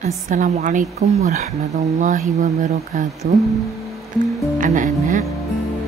Assalamualaikum warahmatullahi wabarakatuh Anak-anak,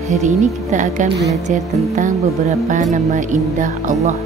hari ini kita akan belajar tentang beberapa nama indah Allah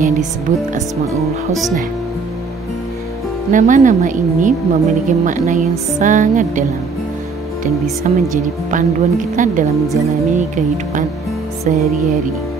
yang disebut Asmaul Husna Nama-nama ini memiliki makna yang sangat dalam dan bisa menjadi panduan kita dalam menjalani kehidupan sehari-hari.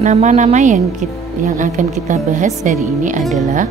Nama-nama yang kita, yang akan kita bahas hari ini adalah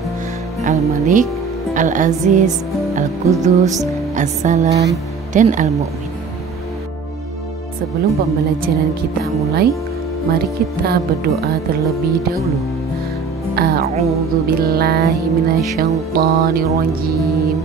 Al-Malik, Al-Aziz, Al-Qudus, As-Salam, dan Al-Mu'min. Sebelum pembelajaran kita mulai, mari kita berdoa terlebih dahulu. A'udzu billahi minasyaitonir rajim.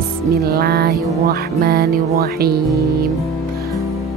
Bismillahirrahmanirrahim.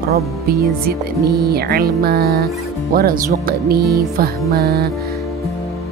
Rabbi zidni ilma warzuqni fahma.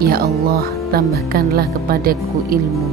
Ya Allah, tambahkanlah kepadaku ilmu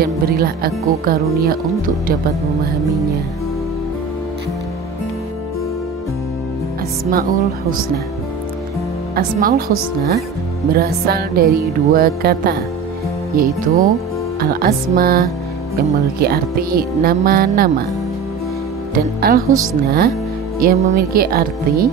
dan berilah aku karunia untuk dapat memahaminya. Asmaul Husna Asmaul Husna berasal dari dua kata yaitu al-asma yang memiliki arti nama-nama dan al-husna yang memiliki arti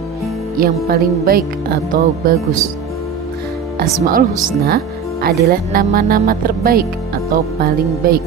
yang paling baik atau bagus. Asmaul Husna adalah nama-nama terbaik atau paling baik.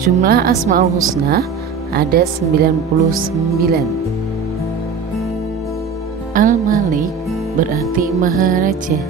Jumlah Asmaul Husna ada 99. Al-Malik berarti Maharaja,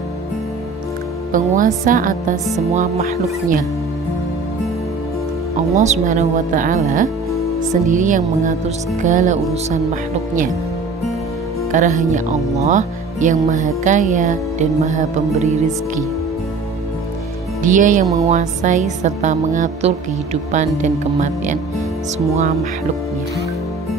penguasa atas semua makhluknya. Allah Subhanahu wa taala sendiri yang mengatur segala urusan makhluknya. Karena hanya Allah yang maha kaya dan maha pemberi rezeki. Dia yang menguasai serta mengatur kehidupan dan kematian semua makhluknya.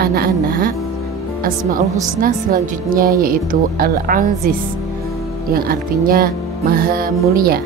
Anak-anak, Asmaul Husna selanjutnya yaitu Al-Aziz yang artinya Maha Mulia.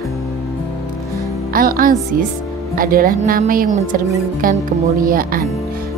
Al-Aziz adalah nama yang mencerminkan kemuliaan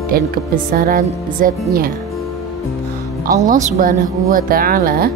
dan kebesaran zatnya. Allah Subhanahu wa taala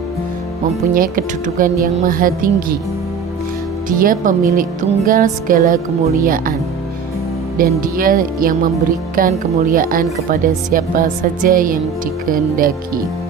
mempunyai kedudukan yang maha tinggi. Dia pemilik tunggal segala kemuliaan dan dia yang memberikan kemuliaan kepada siapa saja yang dikehendaki.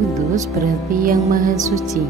Kudus berarti yang maha suci,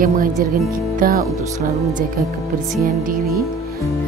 yang mengajarkan kita untuk selalu menjaga kebersihan diri,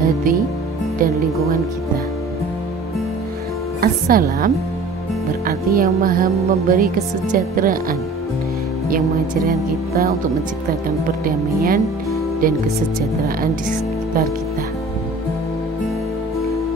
hati, dan lingkungan kita. Assalam berarti yang maha memberi kesejahteraan, yang mengajarkan kita untuk menciptakan perdamaian dan kesejahteraan di sekitar kita.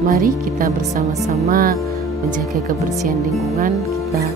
Mari kita bersama-sama menjaga kebersihan lingkungan kita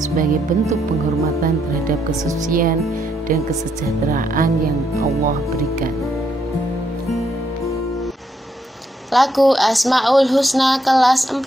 sebagai bentuk penghormatan terhadap kesucian dan kesejahteraan yang Allah berikan. Lagu Asmaul Husna kelas 4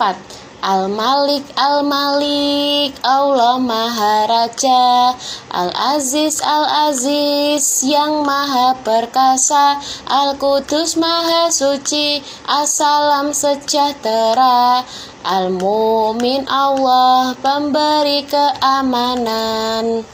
Al-Malik, Al-Malik, Allah Maharaja Al-Aziz, Al-Aziz, yang Maha Perkasa. Al-Kudus Maha Suci Assalam sejahtera. Al-Mumin Allah pemberi keamanan.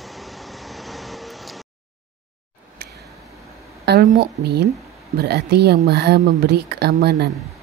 Al-Mu'min berarti yang maha memberi keamanan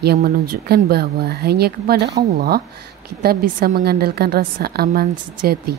yang menunjukkan bahwa hanya kepada Allah kita bisa mengandalkan rasa aman sejati.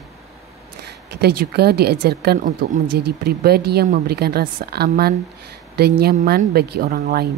Kita juga diajarkan untuk menjadi pribadi yang memberikan rasa aman dan nyaman bagi orang lain.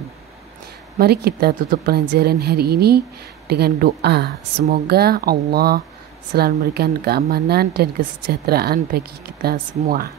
Mari kita tutup pelajaran hari ini dengan doa. Semoga Allah selalu memberikan keamanan dan kesejahteraan bagi kita semua.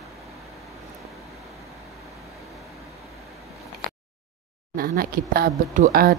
Anak-anak kita berdoa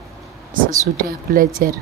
sesudah belajar.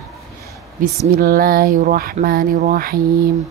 Bismillahirrahmanirrahim.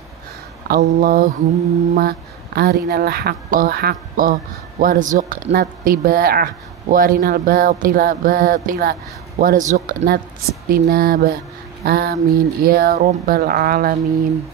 Allahumma arinal haqqa haqqa warzuqna tiba'ah warinal batila batila warzuqna tinabah amin. Ya rabbal alamin.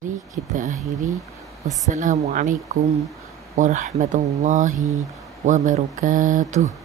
Mari kita akhiri. Wassalamualaikum warahmatullahi wabarakatuh